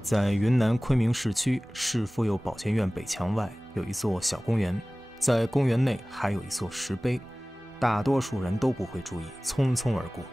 在云南昆明市区市妇幼保健院北墙外有一座小公园，在公园内还有一座石碑，大多数人都不会注意，匆匆而过。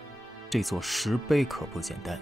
这座石碑可不简单，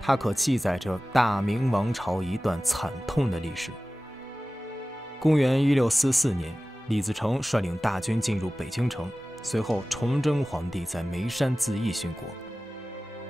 它可记载着大明王朝一段惨痛的历史。公元一六四四年，李自成率领大军进入北京城，随后崇祯皇帝在眉山自缢殉国。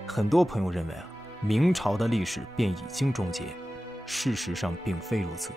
很多朋友认为啊。明朝的历史便已经终结，事实上并非如此。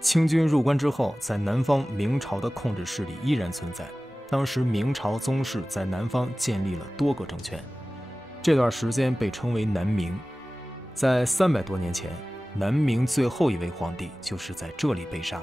清军入关之后，在南方明朝的控制势力依然存在。当时明朝宗室在南方建立了多个政权，这段时间被称为南明。在三百多年前，南明最后一位皇帝就是在这里被杀。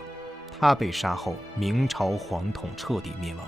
他被杀后，明朝皇统彻底灭亡。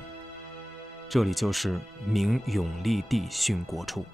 这里就是明永历帝殉国处。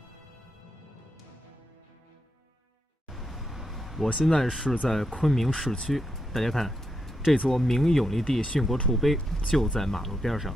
我现在是在昆明市区，大家看，这座明永历帝殉国处碑就在马路边上。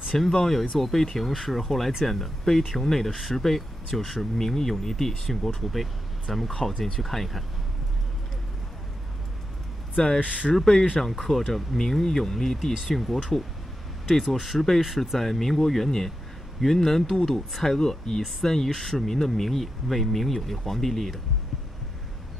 前方有一座碑亭，是后来建的，碑亭内的石碑就是明永历帝殉国处碑。咱们靠近去看一看，在石碑上刻着“明永历帝殉国处”。这座石碑是在民国元年，云南都督蔡锷以三夷市民的名义为明永历皇帝立的。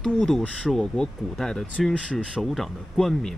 都督是我国古代的军事首长的官名，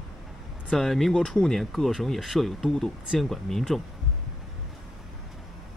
在民国初年，各省也设有都督监管民政。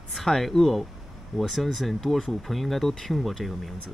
蔡锷，我相信多数朋友应该都听过这个名字。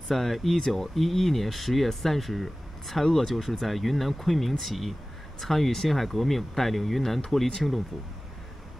在一九一一年十月三十日，蔡锷就是在云南昆明起义，参与辛亥革命，带领云南脱离清政府。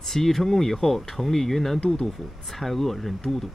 起义成功以后，成立云南都督府，蔡锷任都督。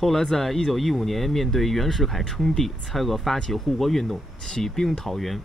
后来，在一九一五年，面对袁世凯称帝，蔡锷发起护国运动，起兵讨袁。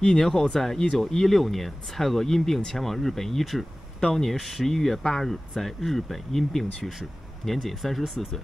一年后，在一九一六年，蔡锷因病前往日本医治，当年十一月八日在日本因病去世，年仅三十四岁。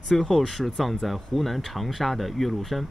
最后是葬在湖南长沙的岳麓山。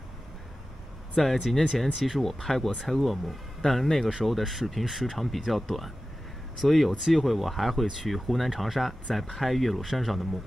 在几年前，其实我拍过蔡锷墓，但那个时候的视频时长比较短，所以有机会我还会去湖南长沙再拍岳麓山上的墓。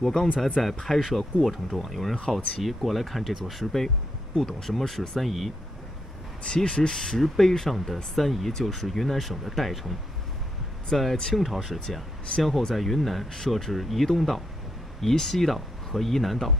我刚才在拍摄过程中啊，有人好奇过来看这座石碑，不懂什么是三夷。其实石碑上的三夷就是云南省的代称。在清朝时期啊，先后在云南设置宜东道、宜西道和宜南道，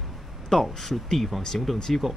道是地方行政机构。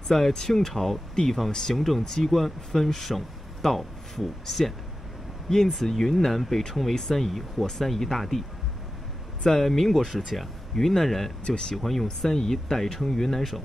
在清朝，地方行政机关分省、道、府、县，因此云南被称为三夷或三夷大地。在民国时期啊，云南人就喜欢用三夷代称云南省。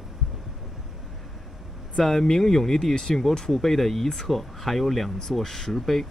在明永历帝殉国处碑的一侧还有两座石碑，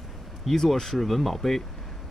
一座是文保碑，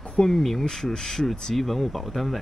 昆明市市级文物保护单位；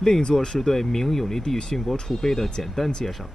另一座是对明永历帝殉国处碑的简单介绍。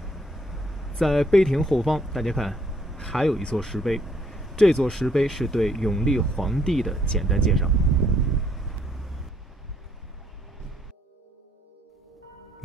在碑亭后方，大家看，还有一座石碑，这座石碑是对永历皇帝的简单介绍。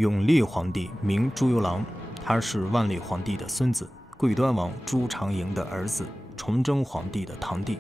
永历皇帝名朱由榔，他是万历皇帝的孙子，贵端王朱常营的儿子，崇祯皇帝的堂弟。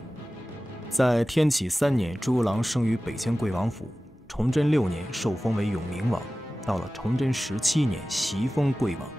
在天启三年，朱由榔生于北京贵王府。崇祯六年受封为永明王，到了崇祯十七年袭封贵王。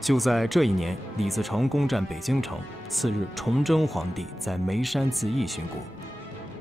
就在这一年，李自成攻占北京城，次日，崇祯皇帝在眉山自缢殉国。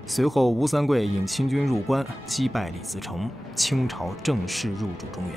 随后，吴三桂引清军入关，击败李自成，清朝正式入主中原。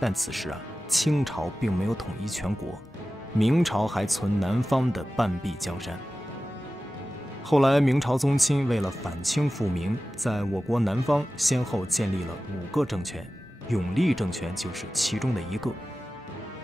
但此时啊，清朝并没有统一全国，明朝还存南方的半壁江山。后来，明朝宗亲为了反清复明，在我国南方先后建立了五个政权，永历政权就是其中的一个。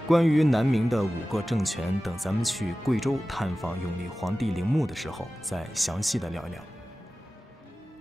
关于南明的五个政权，等咱们去贵州探访永历皇帝陵墓的时候，再详细的聊一聊。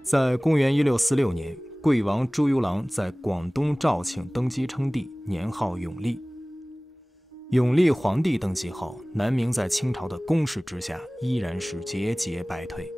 在公元一六四六年，贵王朱由榔在广东肇庆登基称帝，年号永历。永历皇帝登基后，南明在清朝的攻势之下，依然是节节败退，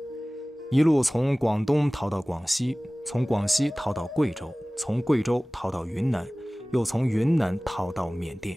一路从广东逃到广西，从广西逃到贵州，从贵州逃到云南，又从云南逃到缅甸。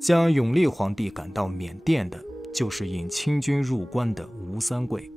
将永历皇帝赶到缅甸的，就是引清军入关的吴三桂。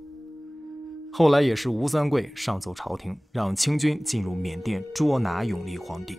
后来也是吴三桂上奏朝廷，让清军进入缅甸捉拿永历皇帝。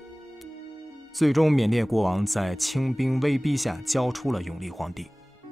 最终，缅甸国王在清兵威逼下交出了永历皇帝。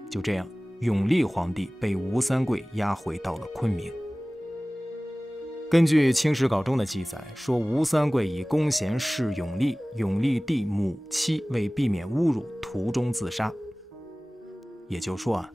就这样，永历皇帝被吴三桂押回到了昆明。根据《清史稿》中的记载，说吴三桂以弓弦示永历，永历帝母妻为避免侮辱，途中自杀。也就说啊，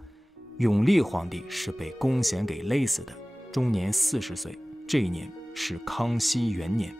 永历皇帝是被弓弦给勒死的，终年四十岁。这一年是康熙元年。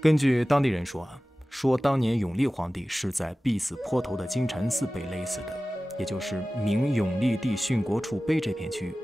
根据当地人说啊。说当年永历皇帝是在必死坡头的金蝉寺被勒死的，也就是明永历帝殉国处碑这片区域。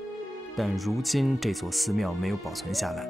但如今这座寺庙没有保存下来。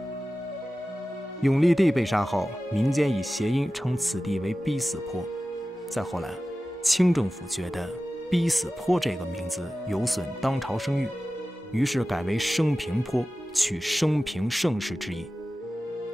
永历帝被杀后，民间以谐音称此地为逼死坡。再后来，清政府觉得逼死坡这个名字有损当朝声誉，于是改为升平坡，取升平盛世之意。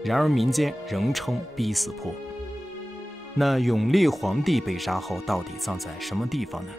然而民间仍称逼死坡。那永历皇帝被杀后，到底葬在什么地方呢？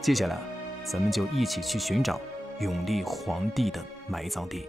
接下来，咱们就一起去寻找永历皇帝的埋葬地。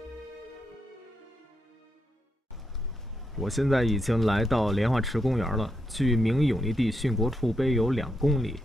我现在已经来到莲花池公园了，距明永历帝殉国处碑有两公里。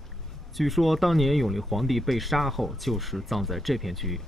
据说当年永历皇帝被杀后，就是葬在这片区域。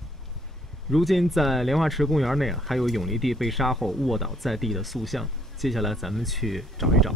如今在莲花池公园内，还有永历帝被杀后卧倒在地的塑像。接下来，咱们去找一找。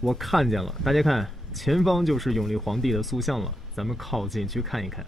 我看见了，大家看，前方就是永历皇帝的塑像了，咱们靠近去看一看。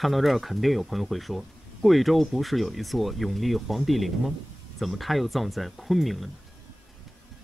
看到这儿，肯定有朋友会说，贵州不是有一座永历皇帝陵吗？怎么他又葬在昆明了呢？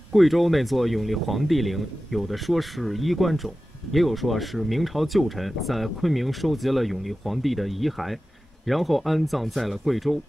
贵州那座永历皇帝陵，有的说是衣冠冢，也有说是明朝旧臣在昆明收集了永历皇帝的遗骸，然后安葬在了贵州。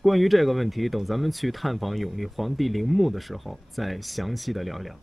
关于这个问题，等咱们去探访永历皇帝陵墓的时候，再详细的聊聊。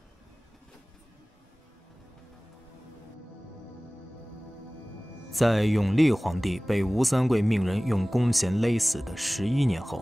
在永历皇帝被吴三桂命人用弓弦勒死的十一年后，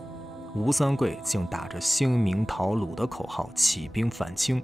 吴三桂竟打着兴明讨鲁的口号起兵反清，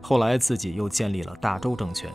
后来自己又建立了大周政权。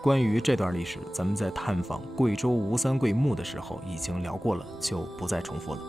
关于这段历史，咱们在探访贵州吴三桂墓的时候已经聊过了，就不再重复了。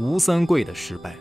吴三桂的失败，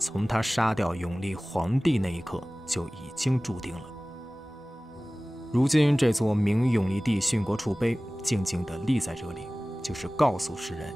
从他杀掉永历皇帝那一刻就已经注定了。如今这座明永历帝殉国处碑静静地立在这里，就是告诉世人，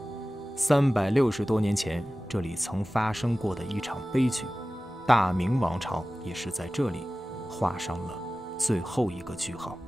三百六十多年前这里曾发生过的一场悲剧，大明王朝也是在这里画上了最后一个句号。